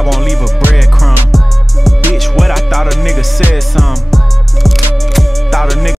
I won't leave a breadcrumb. Bitch, what I thought a nigga said some.